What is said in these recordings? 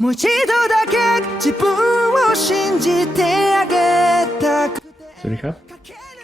もう一度だけ自分を信じてあげたく สวัสดีครับ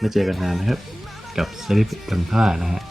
ไม่เจอกันนานนะครับ กับสลิปกันผ้านะฮะ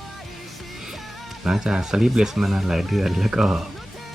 หลังจากสลิปเลสมานานหลายเดือน แล้วก็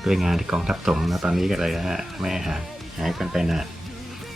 ด้วยงานที่กองทัพส่งนะตอนนี้ก็เลยนะฮะไม่ห่างหายกันไปนาน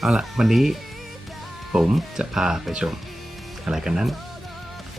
เอาละวันนี้ ผมจะพาไปชม อะไรกันนั้น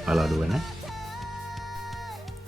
มาเราดูกันนะ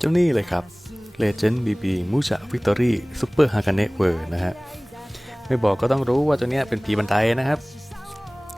เจ้านี่เลยครับ Legend BB มูช a Victory Super h a k a n e w o r นะฮะ ไม่บอกก็ต้องรู้ว่าเจ้าเนี้ยเป็นผีบันไดนะครับ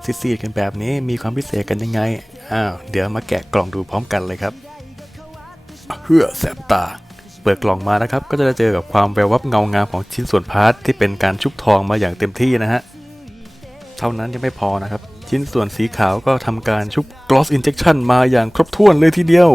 ซีดๆกันแบบนี้มีความพิเศษกันยังไง อ้าว เดี๋ยวมาแกะกล่องดูพร้อมกันเลยครับเฮือแสบตา เปิดกล่องมานะครับ ก็จะได้เจอกับความแวววับเงางามของชิ้นส่วนพาร์ทที่เป็นการชุบทองมาอย่างเต็มที่นะฮะ เท่านั้นยังไม่พอนะครับ ชิ้นส่วนสีขาวก็ทำการชุบ Gloss Injection มาอย่างครบถ้วนเลยทีเดียว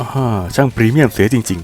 อ่าช่างพรีเมียมเสียจริง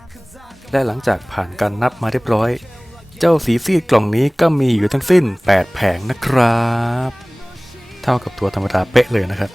ๆ และหลังจากผ่านการนับมาเรียบร้อย เจ้าสีซีดกล่องนี้ก็มีอยู่ทั้งสิ้น 8 แผงนะครับ เท่ากับตัวธรรมดาเป๊ะเลยนะครับ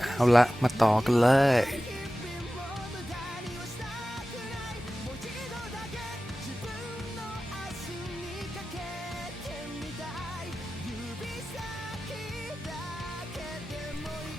เอาละมาต่อกันเลย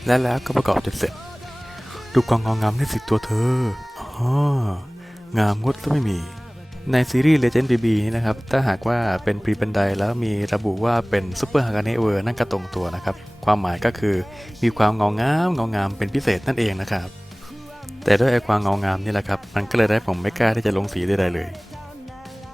และแล้วก็ประกอบจนเสร็จ ดูความงองามในสิตัวเธออ๋องามงดก็ไม่มี ในซีรีส์ Legend BB นี้นะครับ ถ้าหากว่าเป็นพรีบันไดแล้วมีระบุว่าเป็น Super h a k a n e w o r นั่นก็ตรงตัวนะครับ ความหมายก็คือมีความงางามงางามเป็นพิเศษนั่นเองนะครับ แต่ด้วยไอ้ความงางามนี่แหละครับ มันก็เลยได้ผมไม่กล้าที่จะลงสีใดๆเลย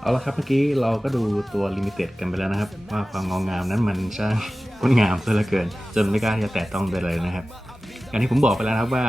เอาละครับเมื่อกี้เราก็ดูตัวลิมิเต็ดกันไปแล้วนะครับ ว่าความงองามนั้นมันช่างงดงามซะเหลือเกิน จนไม่กล้าที่จะแตะต้องได้เลยนะครับอย่างที่ผมบอกไปแล้วครับว่า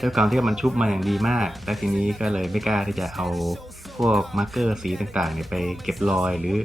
ด้วยความที่มันชุบมาอย่างดีมาก และทีนี้ก็เลยไม่กล้าที่จะเอาพวกมาร์เกอร์สีต่างๆเนี่ยไปเก็บรอยหรือ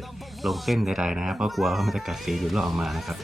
ลงเส้นใดๆนะครับเพราะกลัวว่ามันจะกัดสีหลุดลอกออกมานะครับ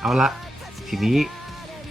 เอาละทีนี้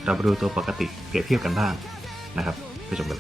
เรามาดูตัวปกติเปรียบเทียบกันบ้างนะครับไปชมกัน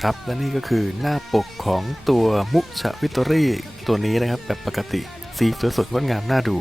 ครับและนี่ก็คือหน้าปกของตัวมุชะวิตอรี่ตัวนี้นะครับแบบปกติสีสวยสดงดงามน่าดู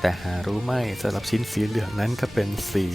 แต่หารู้ไหมสำหรับชิ้นสีเหลืองนั้นก็เป็นสี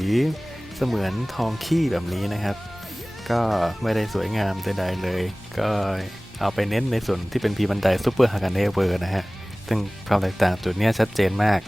สมือนทองขี้แบบนี้นะครับ ก็ไม่ได้สวยงามใดๆเลย ก็เอาไปเน้นในส่วนที่เป็นพีบันไดซูเปอร์ฮากาเนเวอร์นะฮะ ซึ่งความแตกต่างจุดนี้ชัดเจนมาก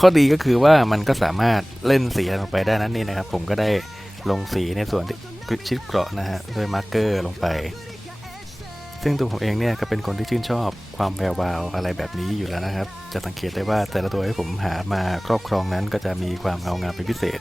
ข้อดีก็คือว่ามันก็สามารถเล่นสีลงไปได้นั่นนี่นะครับ ผมก็ได้ลงสีในส่วนที่ชิดเกราะนะฮะด้วยมาร์กเกอร์ลงไป ซึ่งตัวผมเองเนี่ยก็เป็นคนที่ชื่นชอบความแวววาวอะไรแบบนี้อยู่แล้วนะครับ จะสังเกตได้ว่าแต่ละตัวที่ผมหามาครอบครองนั้นก็จะมีความเงางามเป็นพิเศษ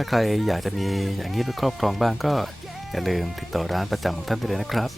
ถ้าใครอยากจะมีอย่างนี้ไปครอบครองบ้างก็อย่าลืมติดต่อร้านประจำของท่านได้เลยนะครับ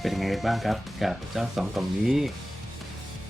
เป็นยังไงบ้างครับกับเจ้าสองกล่องนี้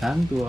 ทั้งตัว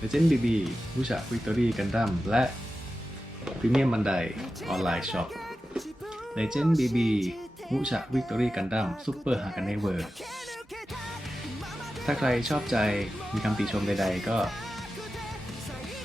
Legend BB ผู้ชะ Victory Gundam และ Premium Bandai Online Shop Legend BB มุชะ Victory Gundam Super h a k a n e w o r ถ้าใครชอบใจมีคำติชมใดๆก็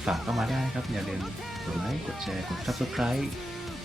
ฝากเข้ามาได้ครับ อย่าลืมกดไลค์กดแชร์กด Subscribe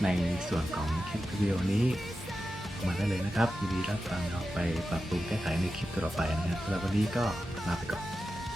ในส่วนของคลิปวิดีโอนี้ มาได้เลยนะครับยินดีรับฟังเอาไปปรับปรุงแก้ไขในคลิปต่อไปนะครับสำหรับวันนี้ก็ลาไปก่อน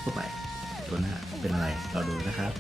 พบใหม่ตัวหน้าเป็นอะไรเราดูนะครับ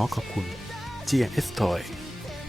อขอบคุณ GNS Toy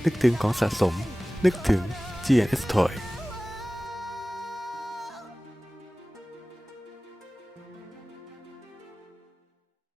นึกถึงของสะสม นึกถึง GNS Toy